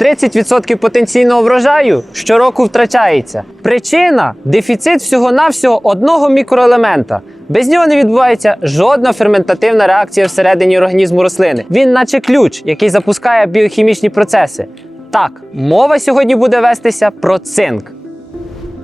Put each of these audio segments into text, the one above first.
30% потенційного врожаю щороку втрачається. Причина дефіцит всього-навсього одного мікроелемента. Без нього не відбувається жодна ферментативна реакція всередині організму рослини. Він, наче ключ, який запускає біохімічні процеси. Так, мова сьогодні буде вестися про цинк.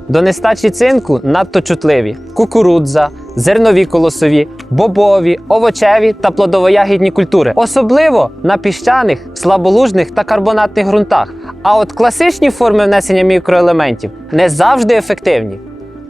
До нестачі цинку надто чутливі кукурудза, зернові колосові, бобові, овочеві та плодово-ягідні культури, особливо на піщаних, слаболужних та карбонатних ґрунтах. А от класичні форми внесення мікроелементів не завжди ефективні.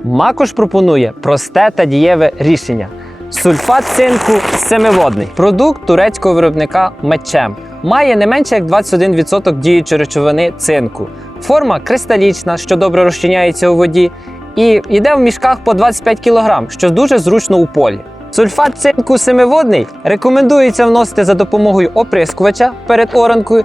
Макош пропонує просте та дієве рішення. Сульфат цинку семиводний. Продукт турецького виробника Мечем. Має не менше як 21% діючої речовини цинку. Форма кристалічна, що добре розчиняється у воді, і йде в мішках по 25 кг, що дуже зручно у полі. Сульфат цинку семиводний рекомендується вносити за допомогою оприскувача перед оранкою,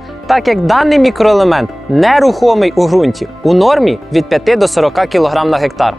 так як даний мікроелемент нерухомий у ґрунті у нормі від 5 до 40 кг на гектар.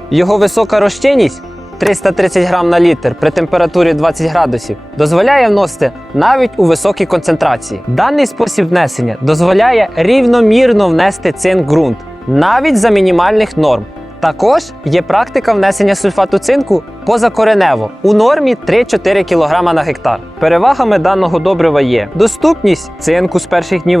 Його висока розчинність 330 грам на літр при температурі 20 градусів дозволяє вносити навіть у високій концентрації. Даний спосіб внесення дозволяє рівномірно внести цинк ґрунт навіть за мінімальних норм. Також є практика внесення сульфату цинку позакоренево у нормі 3-4 кг на гектар. Перевагами даного добрива є доступність цинку з перших днів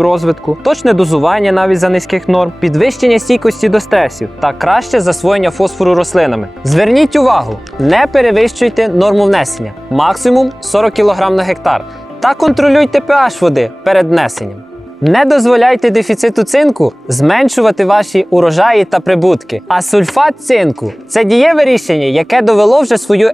розвитку, точне дозування навіть за низьких норм, підвищення стійкості до стресів та краще засвоєння фосфору рослинами. Зверніть увагу, не перевищуйте норму внесення максимум 40 кг на гектар. Та контролюйте pH води перед внесенням. Не дозволяйте дефіциту цинку зменшувати ваші урожаї та прибутки. А сульфат цинку це дієве рішення, яке довело вже свою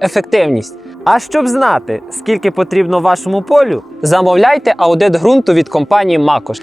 ефективність. А щоб знати, скільки потрібно вашому полю, замовляйте аудит ґрунту від компанії Макош.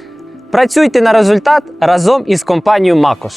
Працюйте на результат разом із компанією Макош.